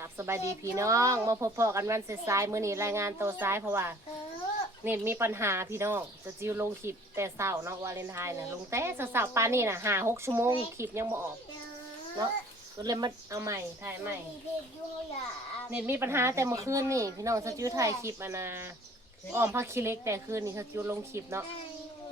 กับสบายดีพี่น้องมาพบพอกันวันสายๆมื้อนี้รายงานตัวซ้ายเพราะว่าเน็ตมีปัญหาพี่น้อง จะจิวลงคลิปแต่เช้าเนาะวาเลนไทน์น่ะลงแต่เช้าๆปานนี้น่ะหาหกชั่วโมงคลิปยังบ่ออกเนาะก็เลยมาเอาใหม่ถ่ายใหม่เน็ตมีปัญหาแต่เมื่อคืนนี่พี่น้องสจิวถ่ายคลิปอะนะอ้อมพักคิเล็กแต่คืนนี้สจิวลงคลิปเนาะ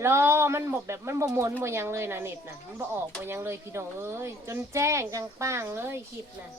รอมันบอกแบบมันบ่หมนบ่ยังเลยนะเน็ตนะมันบ่ออกบ่ยังเลยพี่น้องเอ้ยจนแจ้งจังป้างเลยคลิปนะ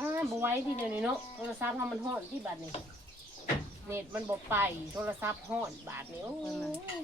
อ้าบ่ไหว้ที่เดียวนี้เนาะโทรศัพท์ทำมันฮ้อนที่บัดนี้เน็ตมันบ่ไปโทรศัพท์ฮ้อนบาดนี้โอ้ย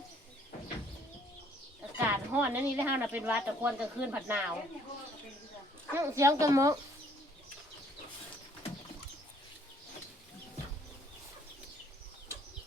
อากาศฮ้อนนั่นนี่ได้ห้าน่ะเป็นหวัดแต่ควรกลางคืนผัดหนาวอื้อเสียงกันมั้ง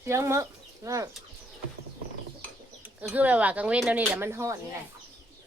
เสียงมั้งนั่นก็คือแบบว่ากลางเว้นแล้วนี่แหละมันฮอดนี่แหละ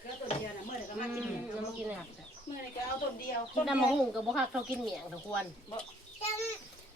เกลือต้นเดียวนะเมื่อไหร่ก็อืมากินมเหมียงแล้วมากินเลยค่ะเมื่อไหร่ก็เอาต้นเดียวกินน้ำมะฮุ่งกับบุคักเขากินเหมียงทุกคน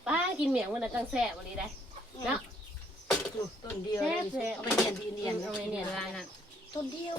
ป้ากินเหมียงมันน่ะกังแซ่บวันนี้ได้เนาะต้นเดียวแซ่บแซ่บเอาไปเนียนที่เนียนเอาไปเนียนลายนั่นต้นเดียว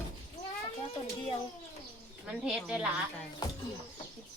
แค่ต้นเดียว มันเผ็ดได้ละ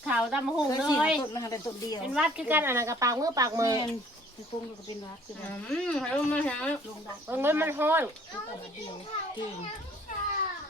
ข่าวตำมะฮุ่งเคยเลสิยต้นมันเป็นต้นเดียว เป็นวัดคือกันอันนั้นกับปากมือปากมือแม่นคือปุ้งก็เป็นวัดคืออืว่ามให้มันมาหาลงดักเบิ่งมันมันฮ้อนต้นเดียวจริง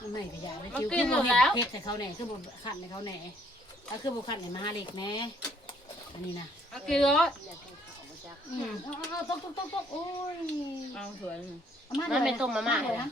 มันไม่ขยะไม่มันจิ้วกิคืนอหมบ่ดเห็แล้วนเพชรใส่เขาแหน่คือบ่ขันในเขาแหน่ถ้าคือบ่ขันในมาเล็กแม่อันนี้นะเอากินเลยอยากกินข้าวบ่จักอืมเอาๆตกตกตกตกโอ้ยเอาสวยเอามามันเป็นต้มมาม่าเลเลยยนะนะ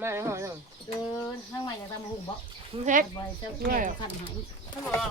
มาในห่อหนึ่งเออข้างในอยากทำมาหุงบ่มันเผ็ดบ่อยเจ้าเที่ยวขันหายเขาบอกว่า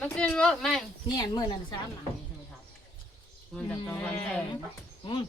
มันกินว่าไม่เนี่ยมื้อนั้นสามหมายโทรศัพท์มันจะต้องวันแทนอืม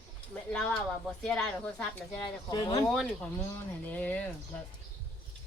เราอะว่าบเสียดายโทรศัพท์นะเสียดายแต่ของเจอมูมันลของมูลเนี่ยเด้อแบบ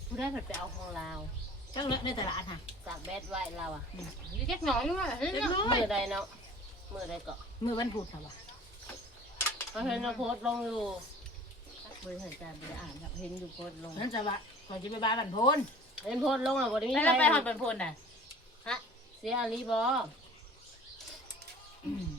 ผู้ได้ผัดไปเอาของเราจังเลยในตลาดค่ะจากแบดไว้เราอะเล็กน้อยนี่ว่าเล็กน้อยมือใดเนาะมือใดเกาะมื้อวันพุธค่ะว่ะเขาเห็นเราโพสต์ลงอยู่บริหารการบริหารแบบเห็นอยู่โคตรลงนั่นจะว่าก่อนจะไปบ้านบันพนเห็นโพสต์ลงอะบไดมีแล้วใครไปหอดบนพลน่ะฮะเสียอาลีบอ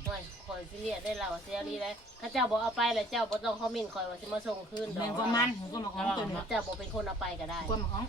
ห่วยคอยสิเรียกได้เราอะเสียอาลีได้ข้าเจ้าบอกเอาไปแล้วเจ้าบ่ต้องคอมเมนต์คอยว่าสิมาส่งคืนดแมอกงก็มันผมก็มาของตัวนี้เจ้าบอกเป็นคนเอาไปก็ได้ก็มาของ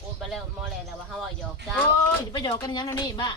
โอ้ไปแล้วมอแล้วว่าเฮาว่าหยอกเจ้าโอ้ยไปหยอกกันยังนี่บ้า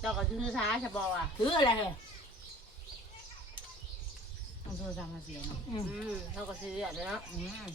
เจ้าก็คือช้าใช่บ่ว่ะถืออะไรเหรอเอาโทรศัพท์มาเสียเนาะอืมอืมเฮาก็สิเรียกเลยเนาะอืม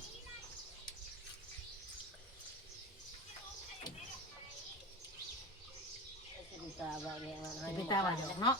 สิตาบ่เนี่ยว่าจะไปตาว่าหยอกเนาะ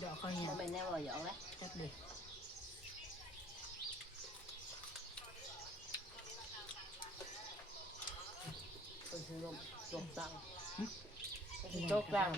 หยอกเขาเนี่ยบ่แม่นแน่บ่หยอกเลยจักเด็กคนซื้อลมตกตังตตกกตัง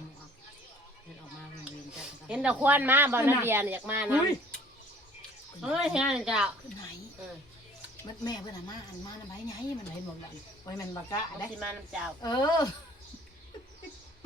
เห็นออกมาเป็นเวรจัดเห็นดอกควันมาบ่นาเบียนอยากมานะเฮ้ยงานเจ้าขึ้นไหนเออมันแม่เพื่อนมาอันมานะไปไหนมันเห็นบอกแบบไว้มันบักกะเอาได้สิมาน้ำเจ้าเออ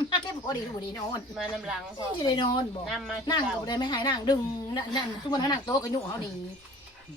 มาได้พอดีพอดีนอนมาน้ำหลังพอที่ได้นอนบอกน้ำมานั่งเจ้าก็ได้ไม่หายนั่งดึงนั่นนั่นทุกวันนั่งโต๊ะกันยุ่งเขาดี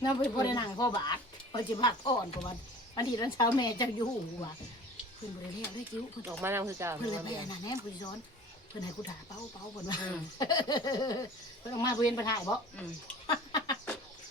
นั่งไปพอได้นั่งพ่อบาทพอจิพักอ่อนกว่าวันวันที่ตอนเช้าแม่จะอยู่ว่ะเพื่อนบริเวณด้วยจิ้วเพื่อนออกมาน้ำคือเจ้าเพื่อนเลยไปอันนั้นแนมคุณซ้อนเพื่อนให้กูถ่าเป้าเป้าเพื่อนว่าเพื่อนออกมาบริเวณประถ่ายบ่อืม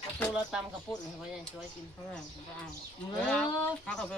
กระปูเราตำกระปุ้นเขาจะช่วยกินเขาแรงก็เอาเออเขาก็ไป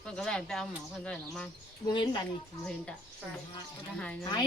เพิ่นก็แรงไปเอาหมอเพิ่นก็แรงออกมาบริเวณบัดนี้เห็นจ้ะก็จะหายนะหาย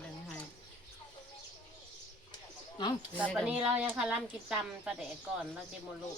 แรงหายเนาะแต่ปานนี้เรายังคาร่ำกินตำปลาแดกก่อนเราจะโมลุ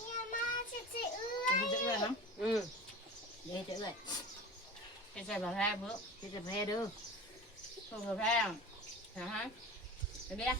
มันจะเอื้อยมั้งอืมเดี๋ยวจะเอื้อยเป็นใส่บาแพ้เพื่อจะจะแพ้เด้อเพื่อแพ้นะฮะเดี๋ยว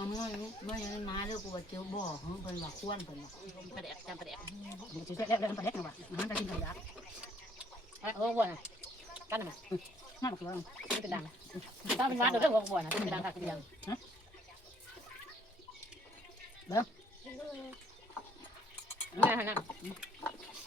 เอาเมื่อเมื่อยังมาเด้อกูว่าเจียวบ่อเพิ่นว่าควรเพิ่นว่าปลาแดกจำปลาแดกเดี๋ยวจะแซ่บแล้วมันแซ่บนะว่ะมันจะกินกันยักเอ้โอ้โหน่ะกันน่ะน่าบอกว่าไม่เป็นดังถ้าเป็นวัดเดี๋ยวเรื่องของบัวนะเป็นดังค่ะเป็นดังแม่ฮะนั่ง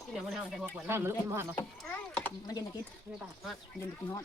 ที่เดี๋ยวมันทำจะหัวขวดถ้ามัมันนเล่เล่นนบ่บ่หันบ่มันเย็นจะกินไม่ปากมากมันเย็นจะกินฮอน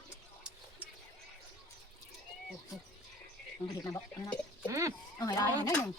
มันเห็นมันบอกนั่นนะอืมเอาให้ได้นิดนึง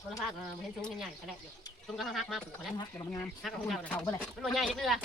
คนละภาคเออเห็นสูงเห็นใหญ่ก็ได้อยู่สูงก็หักมากผูกขาแล้วฮักเดี๋ยวมันงามหักเอาของเข่าเจ้านะไปเลยมันบ่ใหญ่ยังเพื่อ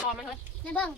พอไหมเฮ้ยในเบิ้ง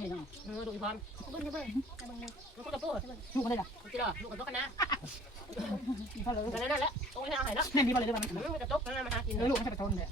นี่น้องดูอีพร้อม เบิ้งเบิ้งในเบิ้งลูกกระปุกลูกคนได้ล่ะลูกที่ดอลูกกระตุกกันนะเขาเลยกันนั่นแหละตรงนี้เอาหายแล้วแม่มีบ่เลยด้วยมันมันกระตุกนั่นมาหากินเออลูกไม่ใช่ไปทนเลย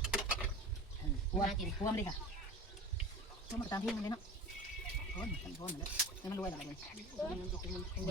กลัวกลัวมันดิค่ะกลัวมันตามที่มันเลยเนาะทนทนทนเลยแล้วมันรวยอะไรเลยมัน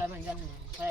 เหมือนกันใช่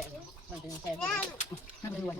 มันเป็นแค่นั่นมันรวย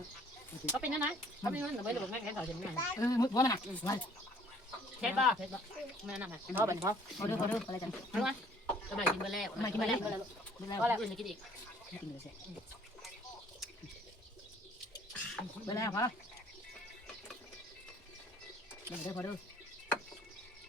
ก็เป็นยังไงเขาเป็นยังไงไม่รู้แม่แค่เขาจะไม่เออหัวมันอะวันเช็ดป่ะเช็ดป่ะแม่นั่งไงเขาเป็นเพราเอาเด้อเอาเด้ออะไรจังรู้ไหม สมัยกินมาแล้วไม่กินไม่ได้ไม่ได้ไม่ได้ก็แล้วอื่นจะกินอีกไม่กินเลยสิไปแล้วพอเดี๋ยวเด้อพอเด้อ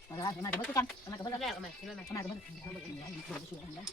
มาแล้วมากับเพื่อนกันมากับเพื่อนแรกเอาใหม่กินไหมมากับเพื่อนทำแบบนี้ให้ช่วยช่วยกันได้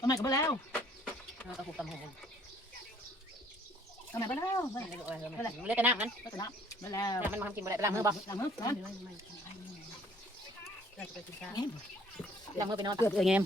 ทำไมกับเพื่อนแล้วเราตะกุกตำหงทำไมกับเพื่อนแล้วไม่เล็กกันนั่งมันก็ชนะไม่แล้วมันทำกินไปได้ล้างมือบ่หลังมือ นะเราจะไปกินข้าวเมื่อไปนอนเกือบเลยเงี้ย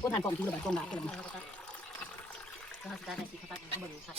กูทานกล่องที่ระบายกล่องหลักเลยเราจะได้สิครับเบิ่งค่ะ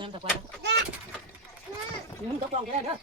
เงินตะวันมึงก็กล่องจะได้เด้อ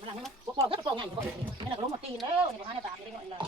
มาหลังมือกูกล่องก็กล่องใหญ่กว่นี่เราล้มมาตีนแล้วนี่มาหาในปากเลยเลย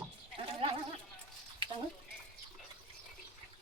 ตั้งมือ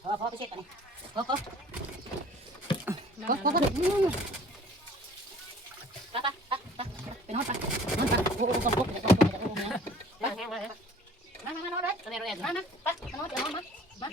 พอพอไปเช็ดกันพอพอพอพอ นอนไปนอนไปโอ้โหกล่องกล่องจะกล่องจะกล่องเนี่ยไปแห้งเลยมามานอนเลยตอนนี้เราเนี่ยมามาไปนอนจะนอนมามา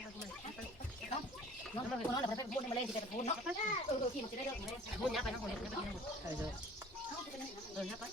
นอนนอนนอนแล้วไปพูดมาเล่นสิไปพูดเนาะเออขี้มันจะได้เลิกเลยพูดยับไปนะคนเดียวไปกินเออเออยับไป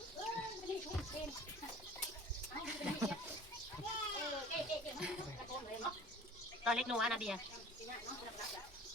ตอนเล็กนัวนะเบียร์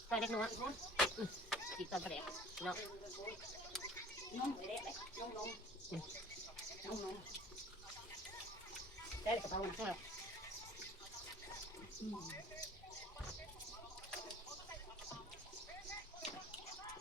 ตอนเล็กนัวติดตอนประเดี๋ยเนาะ น้องไปได้น้องน้องน้องน้องได้กระเป๋าใช่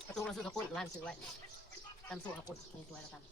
ประตูเราซื้อกระปุกร้านซื้อไว้ตำสูตรกระปุกมีตัวแล้วกัน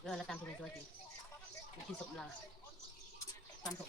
เรือแล้วตำที่มีตัวจริงกินสมเราตำสม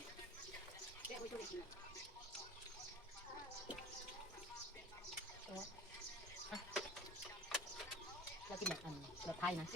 เรากินแบบอันแบบไทย นะ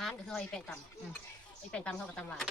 ร้านก็คือไอ้แป้งตำอืมไอ้แป้งตำเขาก็ตำหวาน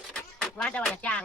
หวานแต่ว่าอยากจาง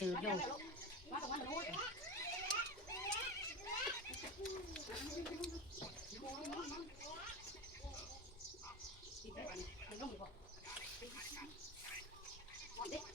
จืดอยู่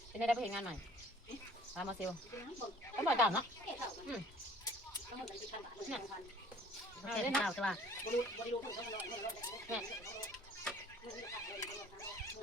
เป็นได้ไปเห็นงานใหม่ตามมาเซลก็มาจับเนาะเช็ดข้าวใช่ป่ะ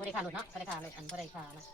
บริการหลุดเนาะบริการเลยอันบริการนะ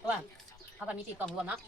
เพราะว่าเขาไปมีตีกล่องรวมเนาะ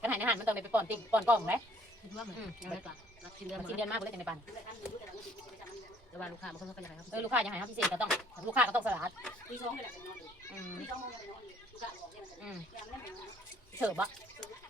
กันหายในหันมันต้องไปป้อนติ๊กป้อนกล่องเลยคิดว่ามันยังไงก่อนรับชิ้นเดือนมันมาชิ้นเดือนมากเลยแต่ในปันแต่ว่าลูกค้าบางคนเขาเป็นยังไงครับเออลูกค้ายากให้เขาพิเศษก็ต้อง ลูกค้าก็ต้องสลัดตีสองไปแล้วกันนอนอืมตีส องไปแล้วนอนลูกค้าบอกเนี่ยอืมอย่างนั้นเสิร์ฟอะ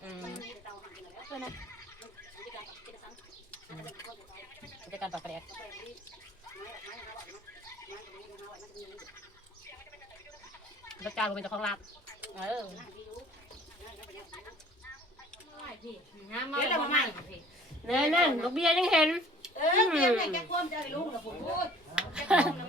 อืมเตาหันกันแล้วเพื่อนนะมีการกินซ้ำกิจการปรับแปลกประจานเป็นเจ้าของร้านเออน้ำมันใหม่นั่นนั่นลูกเบียร์ยังเห็น เออเตรียมแกควมจะได้ลูกนะผมโอ้ยแกคว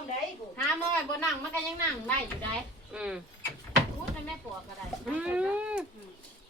มนะมันน่าแกควมได้ผมหาหม้อบนนั่งมันก็ยังนั่งได้อยู่ได้อืมพูดให้แม่ปวกก็ได้อืม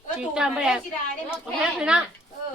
เออถูกแล้วสิได้ได้หมดโอเคพี่น้องเออ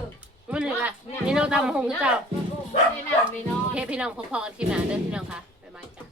มันหนึ่งอะนี่เราตำหงเจ้าไม่ได้นั่งไม่นอโอนเคพี่น้องพอๆกันคลิปหน้าเด้อพี่น้องค่ะบ๊ายบายจ้ะ